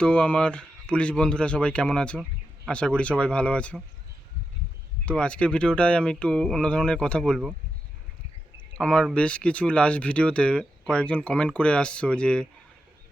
তো আমার পুলিশ বন্ধুরা সবাই কেমন আছো? আশা করি সবাই ভালো আছো। তো আজকের ভিডিওটায় আমি একটু অন্য ধরনের কথা বলব। আমার বেশ কিছু লাস্ট ভিডিওতে কয়েকজন কমেন্ট করে আসছো যে,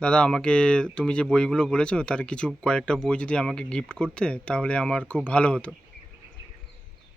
দাদা, আমাকে তুমি যে বইগুলো বলেছ, তার কিছু কয়েকটা বই যদি আমাকে গিফট করতে, তাহলে আমার খুব ভালো হতো।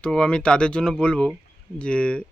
তো আমি তাদের জন্য বলব যে,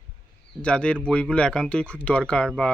যাদের বইগুলো একান্তই খুব দরকার বা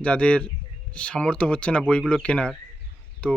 যাদের সামর্থ্য হচ্ছে না বইগুলো কেনার তো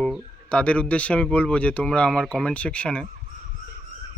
তাদের উদ্দেশ্যে আমি বলব যে তোমরা আমার কমেন্ট সেকশানে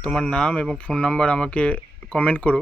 তোমার নাম এবং ফোন নাম্বার আমাকে কমেন্ট করো।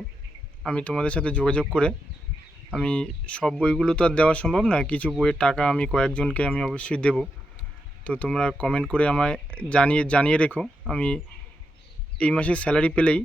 আমি তোমাদের সাথে যোগাযোগ করে আমি সব বইগুলো তো আর দেওয়া সম্ভব না কিছু বইয়ের টাকা আমি কয়েকজনকে আমি অবশ্যই দেব। তো তোমরা কমেন্ট করে আমায় জানিয়ে জানিয়ে রেখো। আমি এই মাসের স্যালারি পেলেই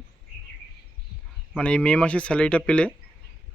মানে এই মে মাসের স্যালারিটা পেলে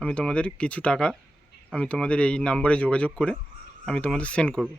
আমি তোমাদের কিছু টাকা আমি তোমাদের এই নাম্বারে যোগাযোগ করে আমি তোমাদের সেন্ড করব।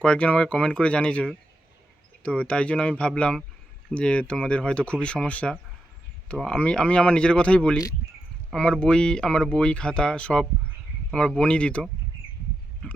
কয়েকজন আমাকে কমেন্ট করে জানিয়েছে। তো তাই জন্য আমি ভাবলাম যে তোমাদের হয়তো খুবই সমস্যা। তো আমি আমি আমার নিজের কথাই বলি। আমার বই আমার বই খাতা সব আমার বোনই দিত।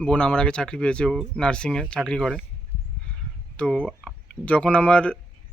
বোন আমার আগে চাকরি পেয়েছে, ও নার্সিংয়ে চাকরি করে। তো যখন আমার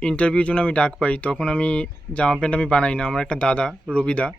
ইন্টারভিউর জন্য আমি ডাক পাই, তখন আমি জামা প্যান্ট আমি বানাই না। আমার একটা দাদা, রবিদা,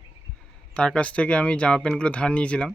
তার কাছ থেকে আমি জামা প্যান্টগুলো ধার নিয়েছিলাম।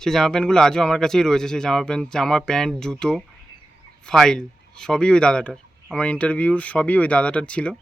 সেই জামা প্যান্টগুলো আজও আমার কাছেই রয়েছে। সেই জামা প্যান্ট জামা প্যান্ট, জুতো ফাইল, সবই ওই দাদাটার। আমার ইন্টারভিউর সবই ওই দাদাটার ছিল।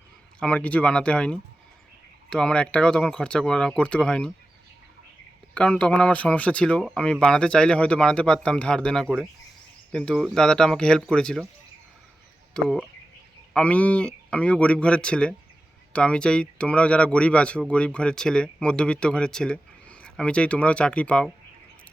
আমার কিছু বানাতে হয়নি। তো আমার এক টাকাও তখন খরচা করা, করতে হয়নি। কারণ তখন আমার সমস্যা ছিল, আমি বানাতে চাইলে হয়তো বানাতে পারতাম ধার দেনা করে। কিন্তু দাদাটা আমাকে হেল্প করেছিল। তো আমি, আমিও গরিব ঘরের ছেলে। তো আমি চাই তোমরাও যারা গরিব আছো, গরিব ঘরের ছেলে, মধ্যবিত্ত ঘরের ছেলে, আমি চাই তোমরাও চাকরি পাও।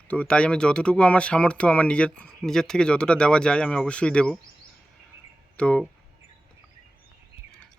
তো তাই আমি যতটুকু আমার সামর্থ্য, আমার নিজের নিজের থেকে যতটা দেওয়া যায় আমি অবশ্যই দেব। তো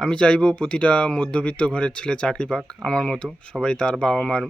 আমি চাইব প্রতিটা মধ্যবিত্ত ঘরের ছেলে চাকরি পাক আমার মতো, সবাই তার বাবা মার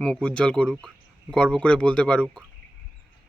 মুখ উজ্জ্বল করুক, গর্ব করে বলতে পারুক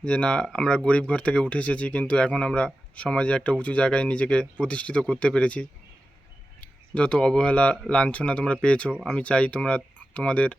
যে না, আমরা গরিব ঘর থেকে উঠে এসেছি কিন্তু এখন আমরা সমাজে একটা উঁচু জায়গায় নিজেকে প্রতিষ্ঠিত করতে পেরেছি। যত অবহেলা, লাঞ্ছনা তোমরা পেয়েছ, আমি চাই তোমরা তোমাদের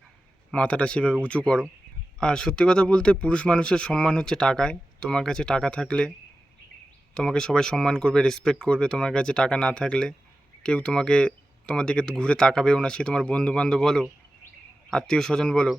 মাথাটা সেভাবে উঁচু করো। আর সত্যি কথা বলতে পুরুষ মানুষের সম্মান হচ্ছে টাকায়। তোমার কাছে টাকা থাকলে তোমাকে সবাই সম্মান করবে রেসপেক্ট করবে। তোমার কাছে টাকা না থাকলে কেউ তোমাকে তোমার দিকে ঘুরে তাকাবেও না। সে তোমার বন্ধু বান্ধব বলো আত্মীয় স্বজন বলো,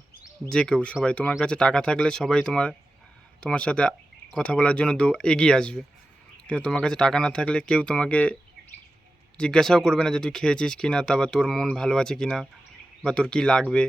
যে কেউ, সবাই। তোমার কাছে টাকা থাকলে সবাই তোমার তোমার সাথে কথা বলার জন্য এগিয়ে আসবে। কিন্তু তোমার কাছে টাকা না থাকলে কেউ তোমাকে জিজ্ঞাসাও করবে না যে তুই খেয়েছিস কি না তা বা তোর মন ভালো আছে কি না বা তোর কি লাগবে।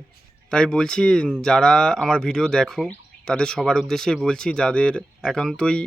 তাই বলছি, যারা আমার ভিডিও দেখো, তাদের সবার উদ্দেশ্যেই বলছি, যাদের একান্তই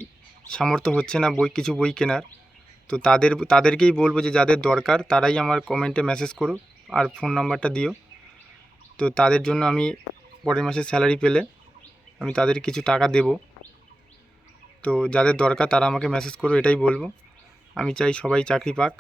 সামর্থ্য হচ্ছে না বই, কিছু বই কেনার, তো তাদের, তাদেরকেই বলব যে যাদের দরকার, তারাই আমার কমেন্টে মেসেজ করো আর ফোন নাম্বারটা দিও। তো তাদের জন্য আমি পরের মাসে স্যালারি পেলে আমি তাদের কিছু টাকা দেব। তো যাদের দরকার, তারা আমাকে মেসেজ করো এটাই বলব। আমি চাই সবাই চাকরি পাক।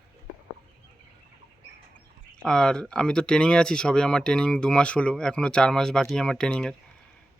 আর আমি তো ট্রেনিংয়ে আছি, সবে আমার ট্রেনিং দু মাস হলো এখনও চার মাস বাকি আমার ট্রেনিংয়ের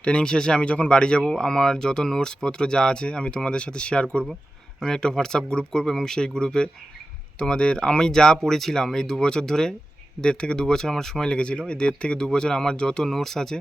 ট্রেনিং শেষে আমি যখন বাড়ি যাব, আমার যত নোটসপত্র যা আছে আমি তোমাদের সাথে শেয়ার করব। আমি একটা হোয়াটসঅ্যাপ গ্রুপ করব এবং সেই গ্রুপে তোমাদের, আমি যা পড়েছিলাম এই দু বছর ধরে, দেড় থেকে দু বছর আমার সময় লেগেছিল, এই দেড় থেকে দু বছর আমার যত নোটস আছে,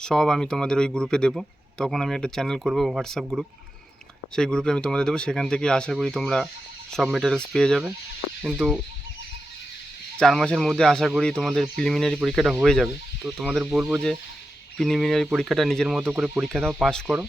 সব আমি তোমাদের ওই গ্রুপে দেবো। তখন আমি একটা চ্যানেল করব হোয়াটসঅ্যাপ গ্রুপ সেই গ্রুপে আমি তোমাদের দেবো, সেখান থেকে আশা করি তোমরা সব মেটেরিয়ালস পেয়ে যাবে। কিন্তু চার মাসের মধ্যে আশা করি তোমাদের প্রিলিমিনারি পরীক্ষাটা হয়ে যাবে। তো তোমাদের বলব যে প্রিলিমিনারি পরীক্ষাটা নিজের মতো করে পরীক্ষা দাও পাস করো।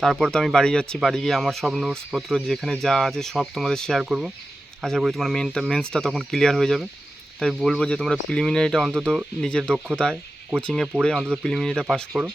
তারপর তো আমি বাড়ি যাচ্ছি, বাড়ি গিয়ে আমার সব নোটসপত্র যেখানে যা আছে সব তোমাদের শেয়ার করব। আশা করি তোমার মেনটা মেন্সটা তখন ক্লিয়ার হয়ে যাবে। তাই বলব যে তোমরা প্রিলিমিনারিটা অন্তত নিজের দক্ষতায় কোচিংয়ে পড়ে অন্তত প্রিলিমিনারিটা পাস করো।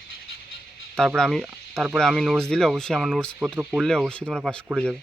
তারপরে আমি তারপরে আমি নোটস দিলে অবশ্যই আমার নোটসপত্র পড়লে অবশ্যই তোমরা পাস করে যাবে।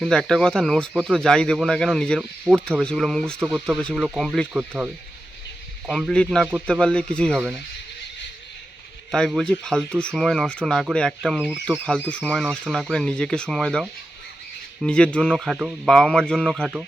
কিন্তু একটা কথা নোটসপত্র যাই দেবো না কেন নিজের পড়তে হবে, সেগুলো মুখস্থ করতে হবে, সেগুলো কমপ্লিট করতে হবে। কমপ্লিট না করতে পারলে কিছুই হবে না। তাই বলছি ফালতু সময় নষ্ট না করে একটা মুহূর্ত ফালতু সময় নষ্ট না করে নিজেকে সময় দাও। নিজের জন্য খাটো, বাবা মার জন্য খাটো।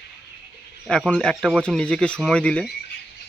এখন একটা বছর নিজেকে সময় দিলে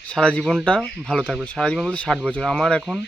সারা জীবনটা ভালো থাকবে। সারা জীবন বলতে ষাট বছর। আমার এখন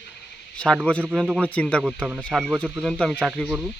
ষাট বছর পর্যন্ত কোনো চিন্তা করতে হবে না। ষাট বছর পর্যন্ত আমি চাকরি করব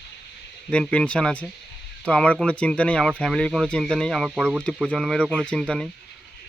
দেন পেনশন আছে। তো আমার কোনো চিন্তা নেই, আমার ফ্যামিলির কোনো চিন্তা নেই, আমার পরবর্তী প্রজন্মেরও কোনো চিন্তা নেই।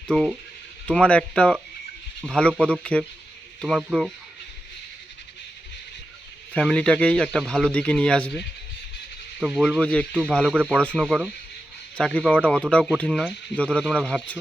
তো তোমার একটা ভালো পদক্ষেপ, তোমার পুরো ফ্যামিলিটাকেই একটা ভালো দিকে নিয়ে আসবে। তো বলব যে একটু ভালো করে পড়াশুনো করো। চাকরি পাওয়াটা অতটাও কঠিন নয়, যতটা তোমরা ভাবছ।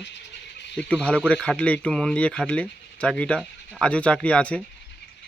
একটু ভালো করে খাটলে, একটু মন দিয়ে খাটলে চাকরিটা, আজও চাকরি আছে,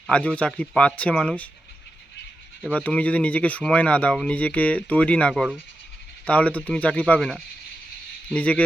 আজও চাকরি পাচ্ছে মানুষ। এবার তুমি যদি নিজেকে সময় না দাও, নিজেকে তৈরি না করো তাহলে তো তুমি চাকরি পাবে না। নিজেকে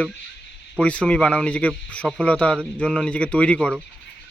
পরিশ্রমী বানাও, নিজেকে সফলতার জন্য নিজেকে তৈরি করো।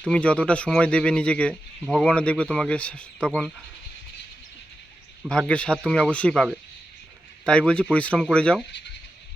তুমি যতটা সময় দেবে নিজেকে, ভগবানও দেখবে তোমাকে তখন ভাগ্যের স্বাদ তুমি অবশ্যই পাবে। তাই বলছি পরিশ্রম করে যাও,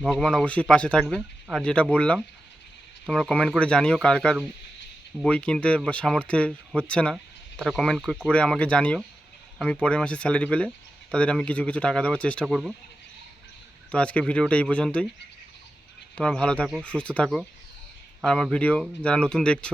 ভগবান অবশ্যই পাশে থাকবে। আর যেটা বললাম, তোমরা কমেন্ট করে জানিও কার কার বই কিনতে বা সামর্থ্যে হচ্ছে না, তারা কমেন্ট করে আমাকে জানিও। আমি পরের মাসে স্যালারি পেলে তাদের আমি কিছু কিছু টাকা দেওয়ার চেষ্টা করব। তো আজকে ভিডিওটা এই পর্যন্তই। তোমরা ভালো থাকো, সুস্থ থাকো। আর আমার ভিডিও যারা নতুন দেখছ,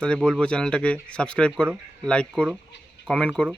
তাদের বলব চ্যানেলটাকে সাবস্ক্রাইব করো, লাইক করো, কমেন্ট করো।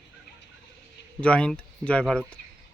জয় হিন্দ, জয় ভারত।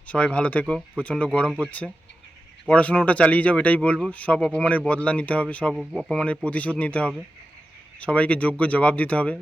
সবাই ভালো থেকো, প্রচণ্ড গরম পড়ছে। পড়াশোনাটা চালিয়ে যাও, এটাই বলব। সব অপমানের বদলা নিতে হবে, সব অপমানের প্রতিশোধ নিতে হবে। সবাইকে যোগ্য জবাব দিতে হবে।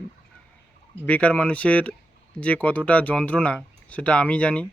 বেকার মানুষের যে কতটা যন্ত্রণা, সেটা আমি জানি।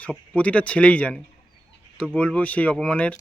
সব প্রতিটা ছেলেই জানে। তো বলব সেই অপমানের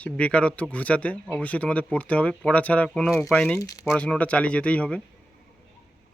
সে বেকারত্ব ঘুচাতে অবশ্যই তোমাদের পড়তে হবে। পড়া ছাড়া কোনো উপায় নেই পড়াশোনাটা চালিয়ে যেতেই হবে।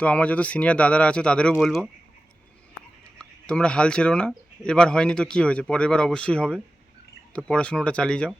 তো আমার যত সিনিয়র দাদারা আছে তাদেরও বলব, তোমরা হাল ছেড়ো না। এবার হয়নি তো কি হয়েছে? পরের বার অবশ্যই হবে। তো পড়াশোনাটা চালিয়ে যাও।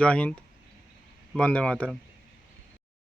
জয় হিন্দ, বন্দে মাতরম।